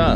Uh,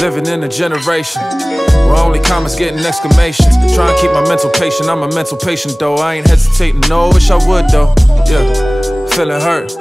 living in a generation where only comments getting exclamations. Trying to keep my mental patient. I'm a mental patient though. I ain't hesitating. No, wish I would though. Yeah, feeling hurt.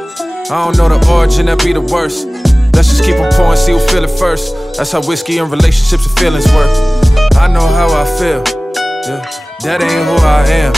I don't know the origin, that be the worst. Let's just keep on pouring, see who feel it first. That's how whiskey and relationships and feelings work. I know how I feel. Yeah, that ain't who I am.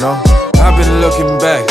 No, I've been looking back.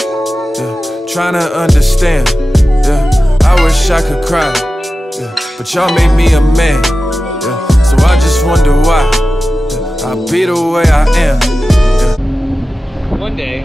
Yeah, trying to understand. Yeah, I wish I could cry. Yeah, but y'all made me a man. Yeah, so I just wonder why. Yeah, I be the way I am. Yeah. One day,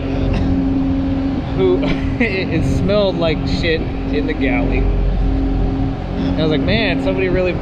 who it smelled like shit in the galley. And I was like, man, somebody really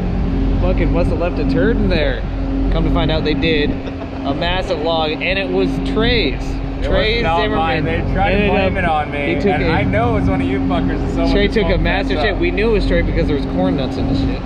fucking must have left a turd in there. Come to find out they did. A massive log, and it was Trey's. It Trey was not Zimmerman. mine. They tried to blame it on me. He took and a, I know it's one of you fuckers. and someone Trey took a won't massive shit. We knew it was Trey because there was corn nuts in the shit.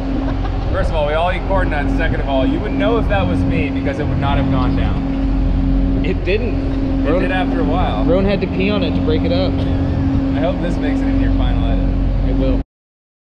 First of all, we all eat corn nuts. Second of all, you would know if that was me because it would not have gone down. It didn't. It Roan, did after a while. Roan had to pee on it to break it up. I hope this makes it in your final edit. It will.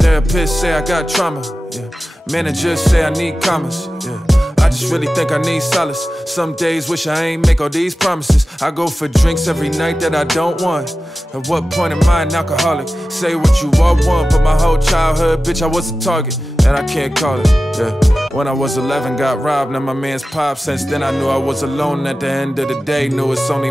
Therapists say I got trauma. Yeah. Managers say I need commas. Yeah. I just really think I need solace. Some days wish I ain't make all these promises. I go for drinks every night that I don't want. At what point am I an alcoholic? Say what you all want, but my whole childhood, bitch, I was a target. And I can't call it. Yeah. When I was 11, got robbed, now my man's pop. Since then, I knew I was alone at the end of the day. Knew it's only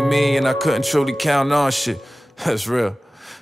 me, and I couldn't truly count on shit. That's real.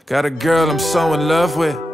Got a girl I'm so in love with.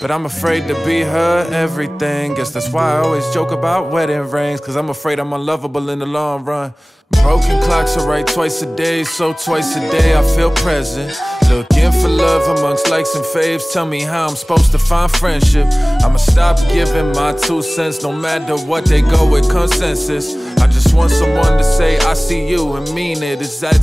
But I'm afraid to be her everything. Guess that's why I always joke about wedding rings. Cause I'm afraid I'm unlovable in the long run. Broken clocks are right twice a day, so twice a day I feel present. Looking for love amongst likes and faves. Tell me how I'm supposed to find friendship. I'ma stop giving my two cents, no matter what they go with consensus. I just want someone to say, I see you and mean it. Is that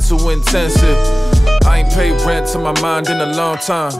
too intensive? I ain't paid rent to my mind in a long time.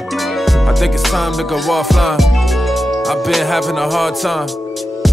I think it's time to go offline. I've been having a hard time.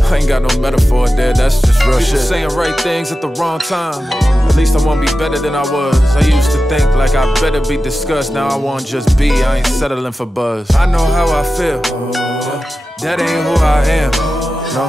I ain't got no metaphor there, that's just real shit. saying right things at the wrong time. At least I wanna be better than I was. I used to think like I better be discussed. Now I wanna just be, I ain't settling for buzz. I know how I feel. That ain't who I am. No,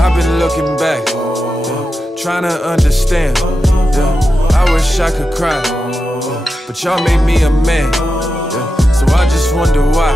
I've been looking back, trying to understand. Yeah, I wish I could cry, but y'all made me a man. Yeah, so I just wonder why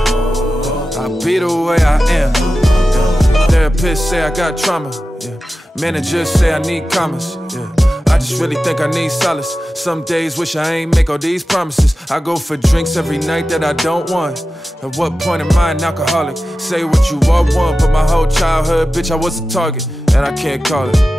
I be the way I am. Yeah, therapists say I got trauma. Yeah, managers say I need commas. Yeah. I just really think I need solace. Some days wish I ain't make all these promises. I go for drinks every night that I don't want. At what point am I an alcoholic? Say what you all want, but my whole childhood, bitch, I was a target, and I can't call it.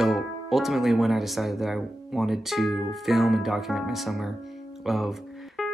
So ultimately, when I decided that I wanted to film and document my summer of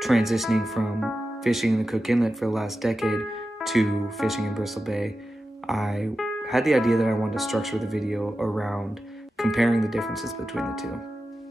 transitioning from fishing in the Cook Inlet for the last decade to fishing in Bristol Bay, I had the idea that I wanted to structure the video around comparing the differences between the two.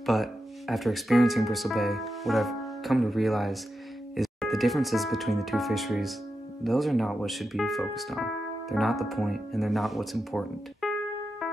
But after experiencing Bristol Bay, what I've come to realize is that the differences between the two fisheries, those are not what should be focused on. They're not the point, and they're not what's important.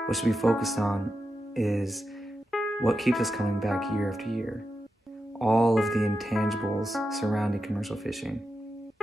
What should be focused on is what keeps us coming back year after year. All of the intangibles surrounding commercial fishing,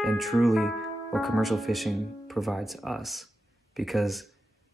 and truly what commercial fishing provides us, because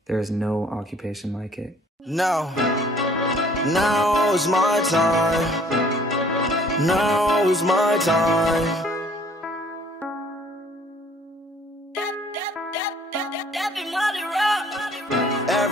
there is no occupation like it. Now, now is my time. Now is my time.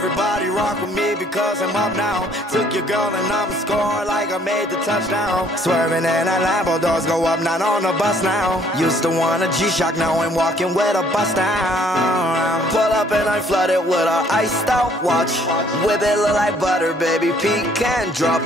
Everybody rock with me because I'm up now. Took your girl and I'm scoring like I made the touchdown. Swerving in a Lambo, doors go up, not on the bus now. Used to want a G-Shock, now I'm walking with a bust down. Pull up and I flood it with a iced out watch. Whip it look like butter, baby. Peek and drop.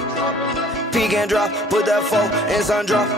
Peek and drop, put that four in sun drop.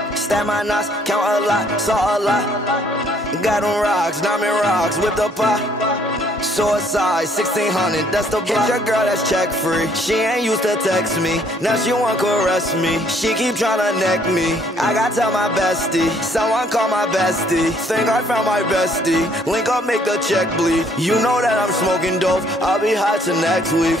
Stab my knots, count a lot, saw a lot. Got them rocks, diamond rocks, whip the pot. Suicide, 1600, that's the block. your girl that's check free. She ain't used to text me, now she want caress me. She keep tryna neck me. I gotta tell my bestie, someone call my bestie. Think I found my bestie. Link up, make the check bleed. You know that I'm smoking dope. I'll be high till next week.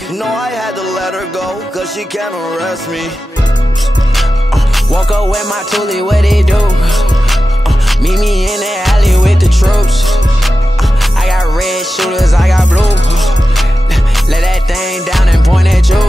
No, I had to let her go, cause she can't arrest me. Uh, walk up with my toolie, what they do? Uh, meet me in the alley with the troops. Uh, red shooters, I got blue. Let that thing down and point at you.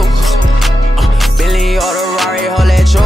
Uh, Billy or the Rari, hold that you.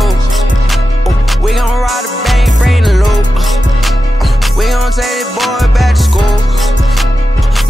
Uh, we gon' ride the bank, bring the loop. Uh, we gon' take this boy back to school.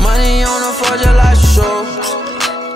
Money on the floor just like shoes.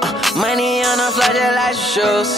Uh, money on the floor just like shoes.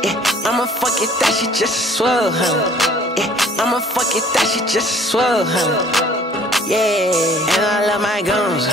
Yeah, I'ma fuck it, that shit just swell, huh? Yeah, I'ma fuck it, that shit just swell, huh? Yeah, love my guns.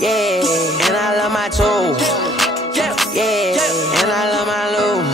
Yeah, and I love my tools. Yeah, and I love my loot.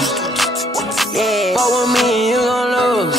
Yeah, fuck with me and you gon' lose.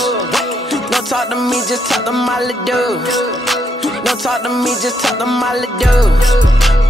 Don't talk to me, just talk to my little dude. Don't talk to me, just talk to my little dude.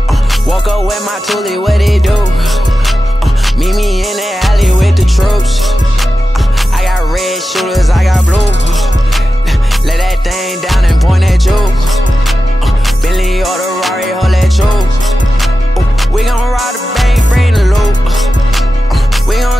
Uh, walk up with my toolie, what they do? Uh, meet me in the alley with the troops. Uh, I got red shooters, I got blue.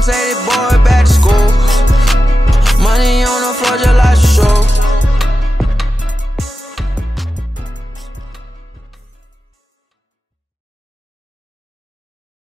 say it, boy.